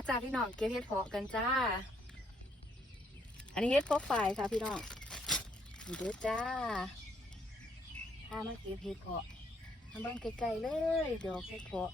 มาจ้าพี่น้องเก็บเห็ดเพาะกันจ้า อันนี้เห็ดเพาะฝ่ายค่ะพี่น้องนี่เด้อจ้าพามาเก็บเห็ดเพาะมาเบิ่งไกลๆเลยดอกเห็ดเพาะ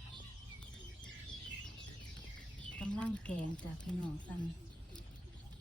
กำลังแกงจ้าพี่น้องสั่ง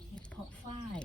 เห็ดเพาะฝ่าย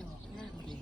ดอกงามดี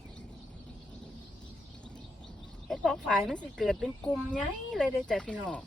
ไอ้พอฝ่ายมันสิเกิดเป็นกลุ่มใหญ่เลยเด้อจ้ะพี่น้อง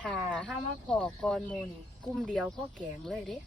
ถ้าห้ามาพอกรหมูนี่กลุ่มเดียวพ่อแกงเลยเด้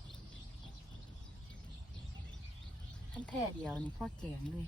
ขั้นแท่เดียวนี่พ่อแกงเลย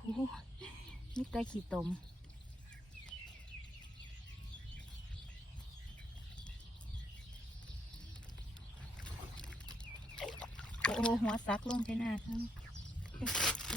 โอ้โหนี่ไก่ขี้ตม โอ้โหหัวซักลงใช่หน้าทั้ง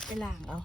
ไปล้างเอา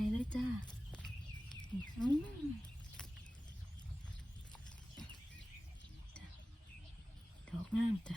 ดอกไงเลยจ้าอื้อหือจ้ะดอกงามจ้ะ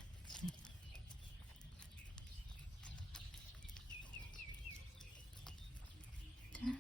จ้า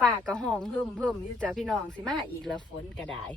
ฝากกระห้องเพิ่มเพิ่มอยู่จ้ะพี่น้องสิมาอีกแล้วฝนกระดาย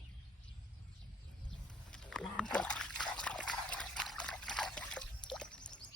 ล้างก่อน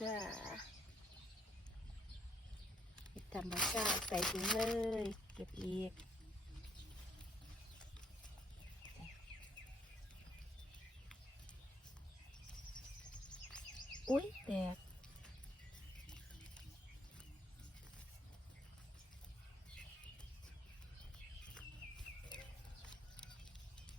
จ้าเก็บธรรมชาติใส่ถุงเลย เก็บอีกอุ้ยแตก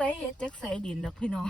ใส่เห็ดจักใส่ดินดอกพี่น้อง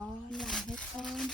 อ๋อล้างเห็ดก่อน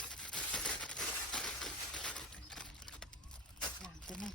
ล้างไปนั่น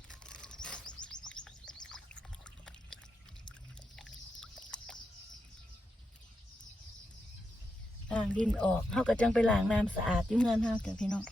ล้างดินออกเขาก็จังไปล้างน้ำสะอาดอยู่เงินเฮาจ้ะพี่น้อง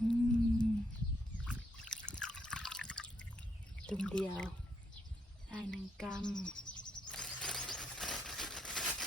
อืมจุ่มเดียวได้หนึ่งกำอืมนี่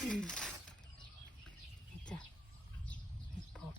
จ้ะเห็ดเพาะ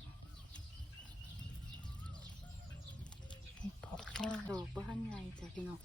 เห็ดเพาะว่าดอกบ้านใหญ่จ้ะพี่น้อง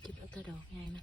เก็บเอาแต่ดอกใหญ่นะ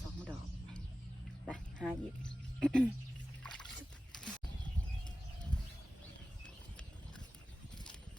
สองดอกไปหาอีก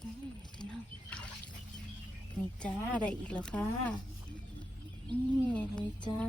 นี่พี่น้อง นี่จ้าได้อีกแล้วค่ะ นี่เลยจ้า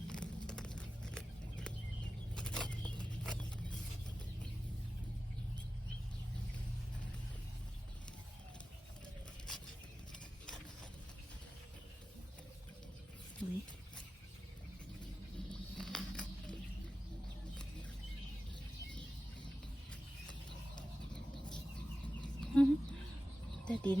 แต่ดิน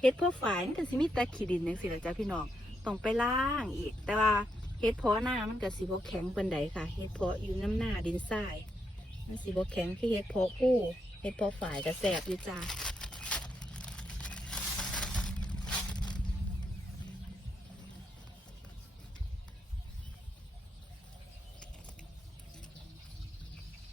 เฮ็ดพราะฝ่ายมันก็สิมีแต่ขี้ดินจังซี่ล่ะจ้ะพี่น้องต้องไปล้างอีก แต่ว่าเฮ็ดเพาะหน้ามันก็สิบ่แข็งปานใดค่ะเฮ็ดเพาะอยู่น้ำหน้าดินทรายมันสิบ่แข็งคือเฮ็ดเพาะผู้เฮ็ดเพาะฝ่ายก็แซ่บอยู่จ้า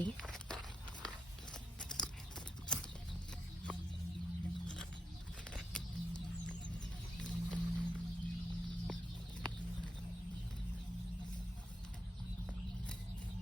นี่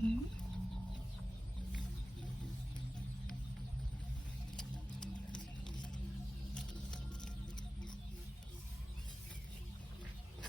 อืม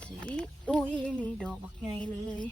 สีอุ้ยนี่ดอกบักไงเลย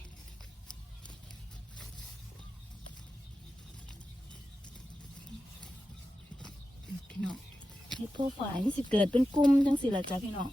เฮ็ดโพฝายสิเกิดเป็นกลุ่มจังสิละจ้ะพี่น้อง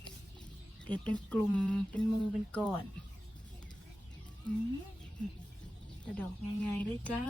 เกิดเป็นกลุ่มเป็นหมูเป็นก้อนอืมแต่ดอกง่ายๆเลยจ้า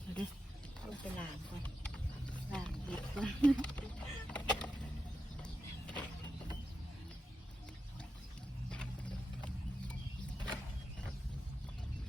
เดี๋ยวเด้อลงไปล้างก่อนล้างเห็ดก่อน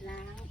ล้าง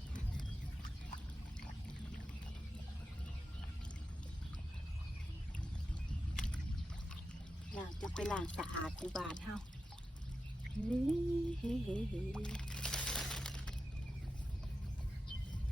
ล้าจะไปล้างสะอาดอยู่บ้านเฮาเฮ้เฮ้เฮ้เฮ้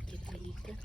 เก็บไปอีกเด้อ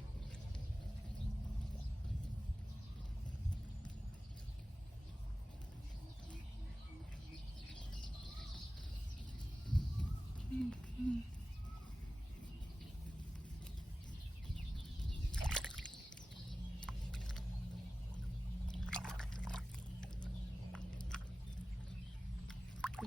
อืม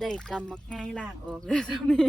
ได้กำมักง่ายล่างออกเลยสามี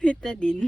พิตาดิน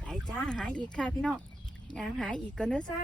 ไปจ้าหาอีกค่ะพี่น้องยางหาอีกก่อนเด้อจ้า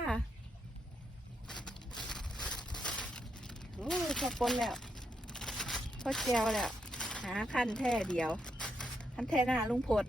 โอ้ยพอปนแล้วพอแจวแล้ว หาคันแท่เดียวคันแท่หน้าลุงพด